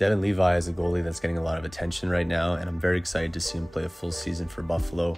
Devon Levi is a goalie that's getting a lot of attention right now, and I'm very excited to see him play a full season for Buffalo.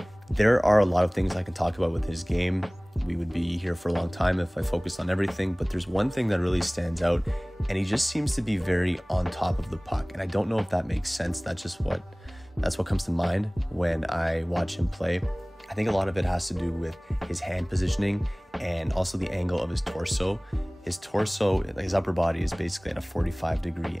There are a lot of things I can talk about with his game. We would be here for a long time if I focused on everything, but there's one thing that really stands out, and he just seems to be very on top of the puck. And I don't know if that makes sense. That's just what that's what comes to mind when I watch him play. I think a lot of it has to do with his hand positioning and also the angle of his torso. His torso, his upper body is basically at a 45 degree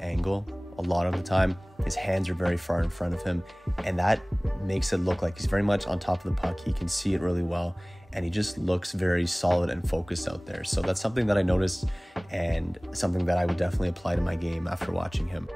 angle a lot of the time. His hands are very far in front of him, and that makes it look like he's very much on top of the puck. He can see it really well, and he just looks very solid and focused out there. So that's something that I noticed and something that I would definitely apply to my game after watching him.